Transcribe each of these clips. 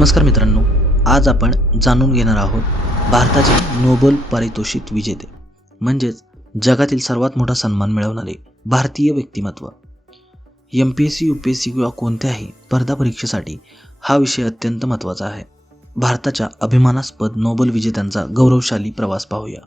नमस्कार मित्रांनो आज आपण जाणून घेणार आहोत भारताचे नोबेल पारितोषिक विजेते म्हणजेच जगातील सर्वात मोठा सन्मान मिळवणारे भारतीय व्यक्तिमत्व. M P S C U P S C किंवा कोणत्याही स्पर्धा परीक्षेसाठी हा विषय अत्यंत महत्त्वाचा आहे. भारताच्या अभिमानास्पद नोबेल विजेत्यांचा गौरवशाली प्रवास पाहूया.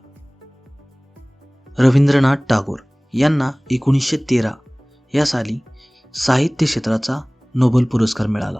रवींद्रनाथ टागोर यांना एकोणीसशे तेरा या साली साहित्य क्षेत्राचा नोबेल पुरस्कार मिळाला.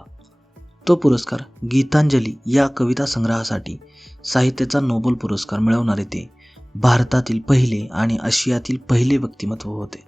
तो पुरस्कार गीतांजली या कविता संग्रहासाठी साहित्याचा नोबेल पुरस्कार मिळवणारे ते भारतातील पहिले आणि आशियातील पहिले व्यक्तिमत्व होते.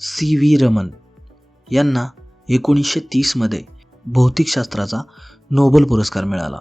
सी. व्ही. रमन यांना एकोणीसशे तीसमध्ये भौतिकशास्त्राचा नोबेल पुरस्कार मिळाला.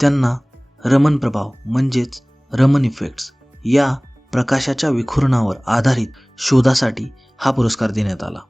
त्यांना रमन प्रभाव म्हणजेच रमन इफेक्ट्स या प्रकाशाच्या विखुरणावर आधारित शोधासाठी हा पुरस्कार देण्यात आला.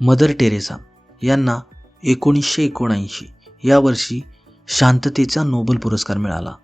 मदर टेरेसा यांना एकोणीसशे एकोणऐंशी या वर्षी शांततेचा नोबेल पुरस्कार मिळाला.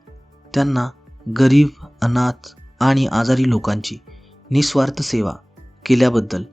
त्यांना गरीब अनाथ आणि आजारी लोकांची निस्वार्थ सेवा केल्याबद्दल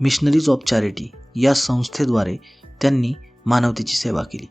मिशनरीज ऑफ चॅरिटी या संस्थेद्वारे त्यांनी मानवतेची सेवा केली.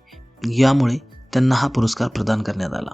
यामुळे त्यांना हा पुरस्कार प्रदान करण्यात आला.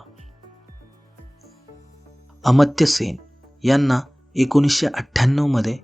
अमत्य सेन यांना एकोणीसशे अठ्ठ्याण्णवमध्ये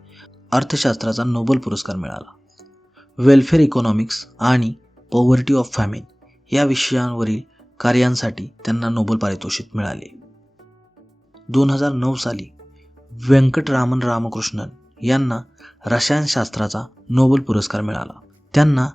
अर्थशास्त्राचा नोबेल पुरस्कार मिळाला. वेलफेअर इकॉनॉमिक्स आणि पॉवर्टी ऑफ फॅमिन या विषयांवरील कार्यांसाठी त्यांना नोबेल पारितोषिक मिळाले. दोन हजार नऊ साली व्यंकटरामन रामकृष्णन यांना रसायनशास्त्राचा नोबेल पुरस्कार मिळाला. त्यांना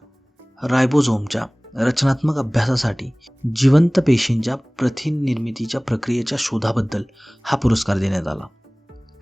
रायबोझोमच्या रचनात्मक अभ्यासासाठी जिवंत पेशींच्या प्रथिननिर्मितीच्या प्रक्रियेच्या शोधाबद्दल हा पुरस्कार देण्यात आला.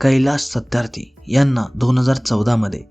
कैलाश सत्यार्थी यांना दोन हजार चौदामध्ये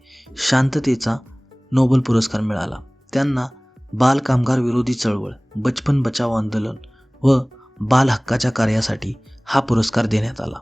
शांततेचा नोबेल पुरस्कार मिळाला. त्यांना बाल कामगार विरोधी चळवळ बचपन बचाव आंदोलन व बाल हक्काच्या कार्यासाठी हा पुरस्कार देण्यात आला.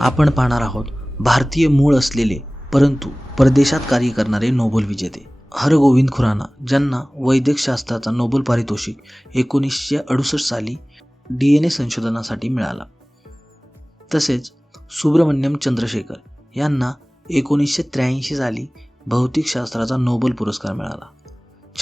आपण पाहणार आहोत भारतीय मूळ असलेले परंतु परदेशात कार्य करणारे नोबेल विजेते हरगोविंद खुराना ज्यांना वैद्यकशास्त्राचा नोबेल पारितोषिक एकोणीसशे अडुसष्ट साली डी एन ए संशोधनासाठी मिळाला. तसेच सुब्रमण्यम चंद्रशेखर यांना एकोणीसशे त्र्याऐंशी साली भौतिकशास्त्राचा नोबेल पुरस्कार मिळाला.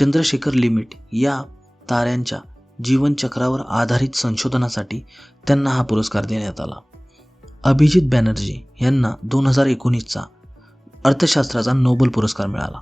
चंद्रशेखर लिमिट या ताऱ्यांच्या जीवनचक्रावर आधारित संशोधनासाठी त्यांना हा पुरस्कार देण्यात आला. अभिजित बॅनर्जी यांना दोन हजार एकोणीसचा अर्थशास्त्राचा नोबेल पुरस्कार मिळाला.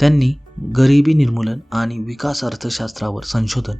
त्यांनी गरिबी निर्मूलन आणि विकास अर्थशास्त्रावर संशोधन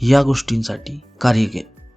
या गोष्टींसाठी कार्य केले.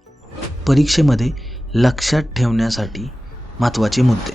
परीक्षेमध्ये लक्षात ठेवण्यासाठी महत्त्वाचे मुद्दे.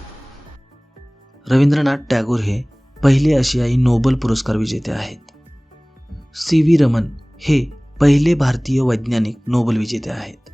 रवींद्रनाथ टागोर हे पहिले आशियाई नोबेल पुरस्कार विजेते आहेत. सी व्ही रमन हे पहिले भारतीय वैज्ञानिक नोबल विजेते आहेत.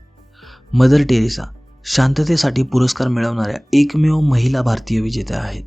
मदर टेरेसा शांततेसाठी पुरस्कार मिळवणाऱ्या एकमेव महिला भारतीय विजेत्या आहेत.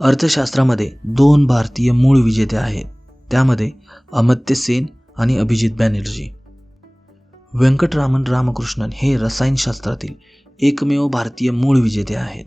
अर्थशास्त्रामध्ये दोन भारतीय मूळ विजेते आहेत. त्यामध्ये अमत्य सेन आणि अभिजित बॅनर्जी. व्यंकटरामन रामकृष्णन हे रसायनशास्त्रातील एकमेव भारतीय मूळ विजेते आहेत.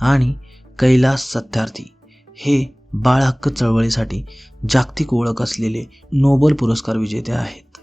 आणि कैलास सत्यार्थी हे बाळ हक्क चळवळीसाठी जागतिक ओळख असलेले नोबल पुरस्कार विजेते आहेत.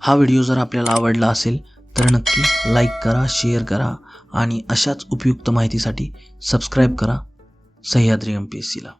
हा व्हिडिओ जर आपल्याला आवडला असेल तर नक्की लाईक करा शेअर करा आणि अशाच उपयुक्त माहितीसाठी सबस्क्राईब करा सह्याद्री एम पी एस सीला